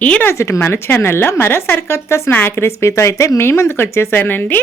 ఈ రోజు మన ఛానల్లో మరో సరికొత్త స్నాక్ రెసిపీతో అయితే మీ ముందుకు వచ్చేసానండి.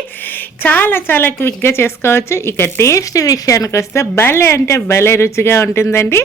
చాలా చాలా క్విక్గా చేసుకోవచ్చు. ఇక టేస్ట్ విషయానికి వస్తే భలే అంటే భలే రుచిగా ఉంటుందండి.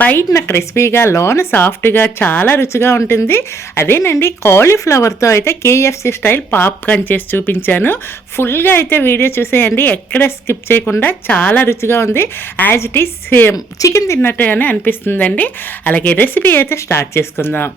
పైన క్రిస్పీగా లోన సాఫ్ట్గా చాలా రుచిగా ఉంటుంది. అదేనండి కాలీఫ్లవర్తో అయితే కేఎఫ్సి స్టైల్ పాప్కార్న్ చేసి చూపించాను. ఫుల్గా అయితే వీడియో చూసేయండి. ఎక్కడ స్కిప్ చేయకుండా చాలా రుచిగా ఉంది. As it is same chicken తిన్నట్టుగానే అనిపిస్తుందండి. అలాగే రెసిపీ అయితే స్టార్ట్ చేసుకుందాం.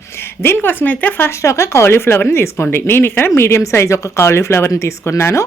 దీనికోసం అయితే ఫస్ట్ ఒక కాలీఫ్లవర్ని తీసుకోండి. నేను ఇక్కడ మీడియం సైజ్ ఒక కాలీఫ్లవర్ని తీసుకున్నాను.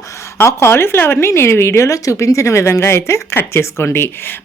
ఆ కాలీఫ్లవర్ని నేను వీడియోలో చూపించిన విధంగా అయితే కట్ చేసుకోండి.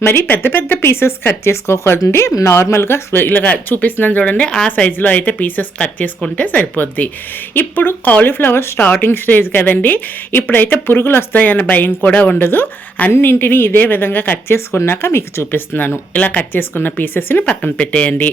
మరి పెద్ద పెద్ద పీసెస్ కట్ చేసుకోకండి. నార్మల్గా ఇలాగా చూపిస్తున్నాను చూడండి. ఆ సైజులో అయితే పీసెస్ కట్ చేసుకుంటే సరిపోద్ది. ఇప్పుడు కాలీఫ్లవర్ స్టార్టింగ్ స్టేజ్ కదండి. ఇప్పుడైతే పురుగులు వస్తాయన్న భయం కూడా ఉండదు. అన్నింటినీ ఇదే విధంగా కట్ చేసుకున్నాక మీకు చూపిస్తున్నాను. ఇలా కట్ చేసుకున్న పీసెస్ని పక్కన పెట్టేయండి.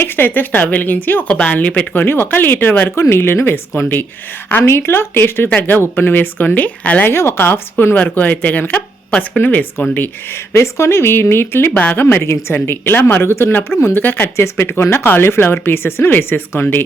నెక్స్ట్ అయితే స్టవ్ వెలిగించి ఒక బాన్లీ పెట్టుకొని ఒక లీటర్ వరకు నీళ్ళను వేసుకోండి. ఆ నీటిలో టేస్ట్కి తగ్గ ఉప్పును వేసుకోండి. అలాగే ఒక హాఫ్ స్పూన్ వరకు అయితే కనుక పసుపుని వేసుకోండి. వేసుకొని ఈ నీటిని బాగా మరిగించండి. ఇలా మరుగుతున్నప్పుడు ముందుగా కట్ చేసి పెట్టుకున్న కాలీఫ్లవర్ పీసెస్ని వేసేసుకోండి.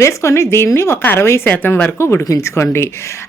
వేసుకొని దీన్ని ఒక అరవై శాతం వరకు ఉడికించుకోండి.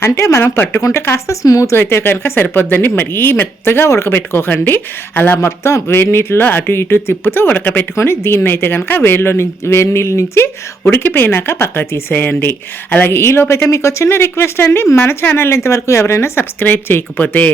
అంటే మనం పట్టుకుంటే కాస్త స్మూత్ అయితే కనుక సరిపోద్దండి. మరీ మెత్తగా ఉడకబెట్టుకోకండి. అలా మొత్తం వేడి నీటిలో అటు ఇటు తిప్పుతూ ఉడకబెట్టుకొని దీన్ని అయితే కనుక వేడిలో నుంచి వేడి నీళ్ళ నుంచి ఉడికిపోయినాక పక్క తీసేయండి. అలాగే ఈ లోపైతే మీకు చిన్న రిక్వెస్ట్ అండి. మన ఛానల్ ఇంతవరకు ఎవరైనా సబ్స్క్రైబ్ చేయకపోతే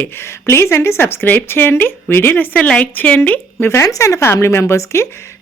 ప్లీజ్ అండి సబ్స్క్రైబ్ చేయండి. వీడియో నచ్చితే లైక్ చేయండి. మీ ఫ్రెండ్స్ అండ్ ఫ్యామిలీ మెంబర్స్కి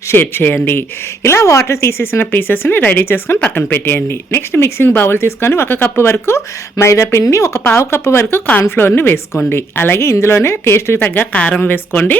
షేర్ చేయండి. ఇలా వాటర్ తీసేసిన పీసెస్ని రెడీ చేసుకొని పక్కన పెట్టేయండి. నెక్స్ట్ మిక్సింగ్ బౌల్ తీసుకొని ఒక కప్పు వరకు మైదా పిండిని ఒక పావు కప్పు వరకు కార్న్ఫ్లోర్ని వేసుకోండి. అలాగే ఇందులోనే టేస్ట్కి తగ్గ కారం వేసుకోండి.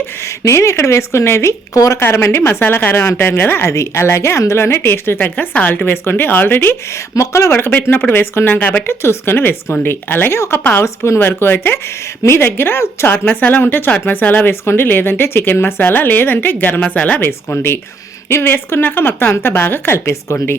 నేను ఇక్కడ వేసుకునేది కూర కారం అండి మసాలా కారం అంటాం కదా అది. అలాగే అందులోనే టేస్ట్కి తగ్గ సాల్ట్ వేసుకోండి. ఆల్రెడీ మొక్కలు ఉడకబెట్టినప్పుడు వేసుకున్నాం కాబట్టి చూసుకొని వేసుకోండి. అలాగే ఒక పావు స్పూన్ వరకు అయితే మీ దగ్గర చాట్ మసాలా ఉంటే చాట్ మసాలా వేసుకోండి లేదంటే చికెన్ మసాలా లేదంటే గరం మసాలా వేసుకోండి. ఇవి వేసుకున్నాక మొత్తం అంతా బాగా కలిపేసుకోండి.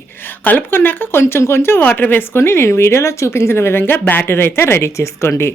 కలుపుకున్నాక కొంచెం కొంచెం వాటర్ వేసుకొని నేను వీడియోలో చూపించిన విధంగా బ్యాటర్ అయితే రెడీ చేసుకోండి.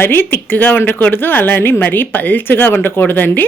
మరీ థిక్గా ఉండకూడదు అలానే మరీ పల్చగా ఉండకూడదండి.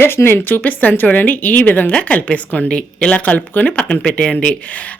జస్ట్ నేను చూపిస్తాను చూడండి ఈ విధంగా కలిపేసుకోండి. ఇలా కలుపుకొని పక్కన పెట్టేయండి.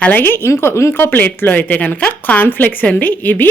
అలాగే ఇంకో ఇంకో ప్లేట్లో అయితే కనుక కాన్ఫ్లెక్స్ అండి ఇది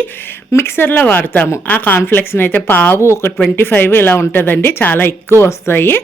మిక్సర్లో వాడతాము. ఆ కాన్ఫ్లెక్స్ని అయితే పావు ఒక ట్వంటీ ఫైవ్ ఇలా ఉంటుందండి చాలా ఎక్కువ వస్తాయి.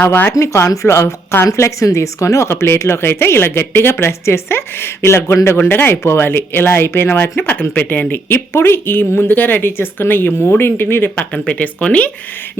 ఆ వాటిని కాన్ఫ్లో కాన్ఫ్లెక్స్ని తీసుకొని ఒక ప్లేట్లోకి అయితే ఇలా గట్టిగా ప్రెస్ చేస్తే ఇలా గుండ గుండగా అయిపోవాలి. ఇలా అయిపోయిన వాటిని పక్కన పెట్టేయండి. ఇప్పుడు ఈ ముందుగా రెడీ చేసుకున్న ఈ మూడింటిని పక్కన పెట్టేసుకొని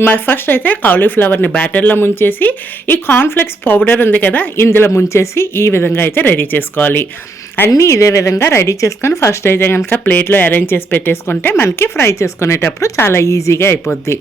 మా ఫస్ట్ అయితే కాలీఫ్లవర్ని బ్యాటర్లో ముంచేసి ఈ కార్న్ఫ్లెక్స్ పౌడర్ ఉంది కదా ఇందులో ముంచేసి ఈ విధంగా అయితే రెడీ చేసుకోవాలి. అన్నీ ఇదే విధంగా రెడీ చేసుకొని ఫస్ట్ అయితే కనుక ప్లేట్లో అరేంజ్ చేసి పెట్టేసుకుంటే మనకి ఫ్రై చేసుకునేటప్పుడు చాలా ఈజీగా అయిపోద్ది.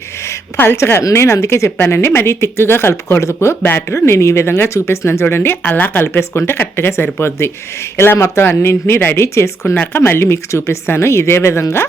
పల్చగా నేను అందుకే చెప్పానండి మరి తిక్కుగా కలుపుకూడదు బ్యాటర్. నేను ఈ విధంగా చూపిస్తున్నాను చూడండి అలా కలిపేసుకుంటే కరెక్ట్గా సరిపోద్ది. ఇలా మొత్తం అన్నింటినీ రెడీ చేసుకున్నాక మళ్ళీ మీకు చూపిస్తాను. ఇదే విధంగా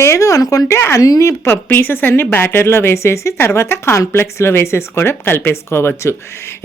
లేదు అనుకుంటే అన్ని పీసెస్ అన్ని బ్యాటర్లో వేసేసి తర్వాత కాన్ఫ్లెక్స్లో వేసేసి కూడా కలిపేసుకోవచ్చు.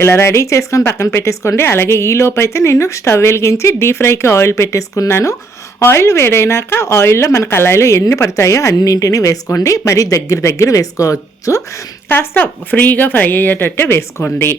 ఇలా రెడీ చేసుకొని పక్కన పెట్టేసుకోండి. అలాగే ఈ లోపు అయితే నేను స్టవ్ వెలిగించి డీప్ ఫ్రైకి ఆయిల్ పెట్టేసుకున్నాను. ఆయిల్ వేడైనాక ఆయిల్లో మన కళాయిలో ఎన్ని పడతాయో అన్నింటినీ వేసుకోండి. మరి దగ్గర దగ్గర వేసుకోవచ్చు కాస్త ఫ్రీగా ఫ్రై అయ్యేటట్టే వేసుకోండి.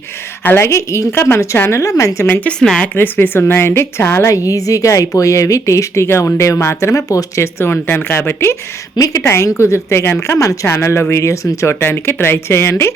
అలాగే ఇంకా మన ఛానల్లో మంచి మంచి స్నాక్ రెసిపీస్ ఉన్నాయండి. చాలా ఈజీగా అయిపోయేవి టేస్టీగా ఉండేవి మాత్రమే పోస్ట్ చేస్తూ ఉంటాను కాబట్టి మీకు టైం కుదిరితే కనుక మన ఛానల్లో వీడియోస్ని చూడటానికి ట్రై చేయండి.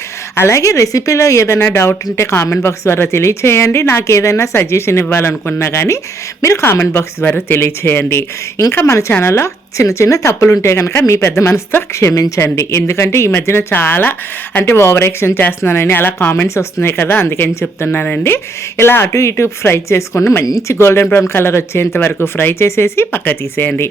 అలాగే రెసిపీలో ఏదైనా డౌట్ ఉంటే కామెంట్ బాక్స్ ద్వారా తెలియచేయండి. నాకు ఏదైనా సజెషన్ ఇవ్వాలనుకున్నా కానీ మీరు కామెంట్ బాక్స్ ద్వారా తెలియచేయండి. ఇంకా మన ఛానల్లో చిన్న చిన్న తప్పులు ఉంటే కనుక మీ పెద్ద మనసుతో క్షమించండి. ఎందుకంటే ఈ మధ్యన చాలా అంటే ఓవర్ యాక్షన్ చేస్తున్నానని అలా కామెంట్స్ వస్తున్నాయి కదా అందుకని చెప్తున్నానండి. ఇలా అటు ఇటు ఫ్రై చేసుకుని మంచి గోల్డెన్ బ్రౌన్ కలర్ వచ్చేంత వరకు ఫ్రై చేసేసి పక్క తీసేయండి.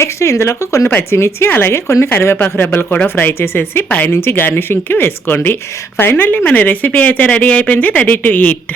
నెక్స్ట్ ఇందులోకి కొన్ని పచ్చిమిర్చి అలాగే కొన్ని కరివేపాకు రెబ్బలు కూడా ఫ్రై చేసేసి పైనుంచి గార్నిషింగ్కి వేసుకోండి. ఫైనల్లీ మన రెసిపీ అయితే రెడీ అయిపోయింది. Ready to eat.